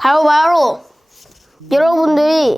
바로 바로 여러분들이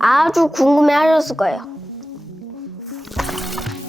아주 궁금해 하셨을 거예요.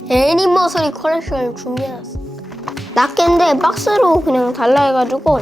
애니머서리 컬렉션을 준비해놨어. 낱개인데 박스로 그냥 달라 해가지고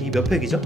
이 몇 팩이죠?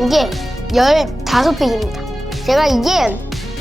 이게 15팩입니다. 제가 이게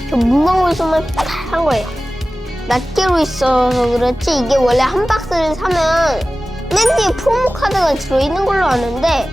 저 문방구 있으면 한 거예요. 낱개로 있어서 그렇지 이게 원래 한 박스를 사면 맨 뒤에 프로모 카드가 들어있는 걸로 아는데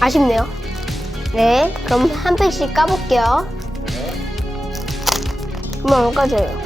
아쉽네요. 네, 그럼 한 팩씩 까볼게요. 그럼 얼마까지예요?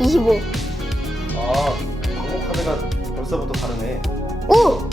25. 아, 광고 카드가 벌써부터 다르네. 오!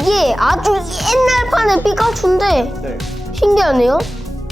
이게 아주 옛날 판의 피카츄인데 네. 신기하네요.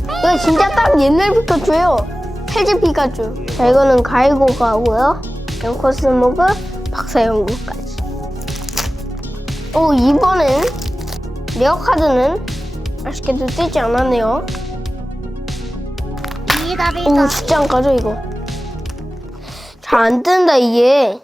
이거 진짜 딱 옛날 피카츄예요. 태즈 피카츄. 자, 이거는 가이고가고요. 앵코스모그, 박사연구까지. 오, 이번엔 레어 카드는 아쉽게도 뜨지 않았네요. 오, 진짜 안 까져, 이거. 잘 안 뜬다, 이게.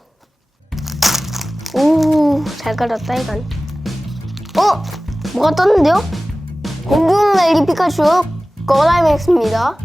오, 잘 깔았다, 이건. 어? 뭐가 떴는데요? 공중 날리 피카츄 거다이맥스입니다.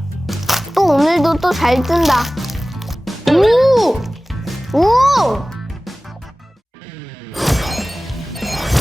또 오늘도 또 잘 뜬다. 오! 오!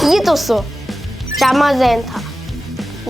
이게 떴어. 자마젠타.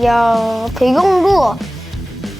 야 배경도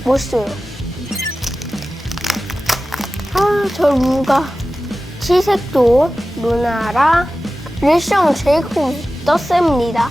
멋있어요. 아, 저 루가. 치색도 루나라 르숑 제이콥 떴습니다.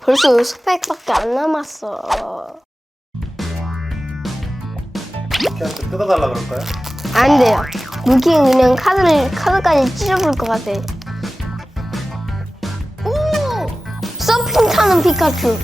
벌써 6팩밖에 안 남았어. 걔한테 뜯어달라 그럴까요? 안 돼요. 루키 그냥 카드를 카드까지 찢어볼 것 같아. 타는 피카츄.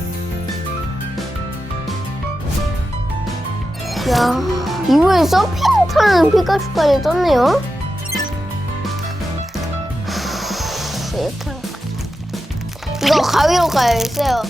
야, 이번에 서핑 타는 피카츄까지 떴네요. 이렇게. 이거 가위로 가야겠어요.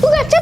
후가 쳤.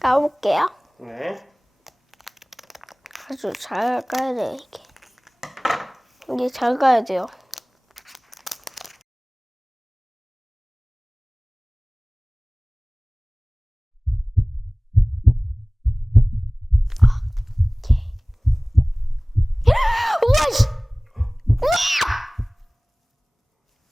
까볼게요. 네. 아주 잘 까야 돼 이게. 이게 잘 까야 돼요.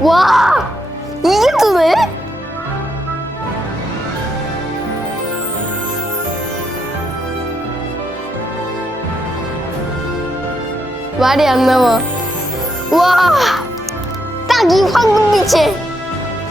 와! 이게 뜨네? 말이 안 나와. 와! 딱 이 황금빛에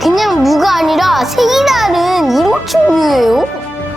그냥 무가 아니라 색이 다른 이로충류예요.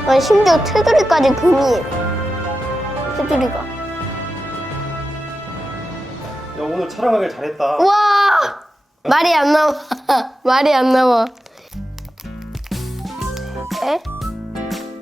아, 심지어 테두리까지 금이에요. 테두리가. 야, 오늘 촬영하길 잘했다. 와 말이 안 나와 말이 안 나와 에?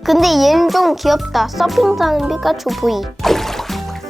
근데 얘는 좀 귀엽다 서핑 타는 피카츄 V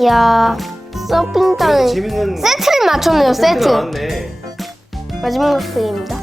야 서핑 타는 재밌는 세트를 맞췄네요 세트 나왔네. 마지막 스프입니다.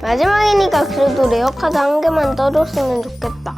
마지막이니까 그래도 레어 카드 한 개만 떠줬으면 좋겠다.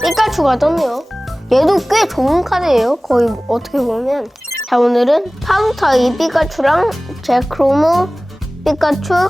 피카츄가 떴네요. 얘도 꽤 좋은 카드예요 거의 어떻게 보면. 자 오늘은 파우타이 피카츄랑 제크로모 피카츄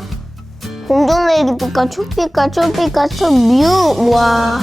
공정내리 피카츄 피카츄 피카츄 뮤와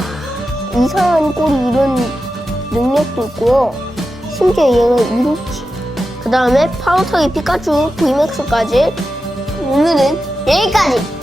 이상한 꼬리 이런 능력도 있고요. 심지어 얘가 이렇게 그 다음에 파우타이 피카츄 VMAX까지. 오늘은 여기까지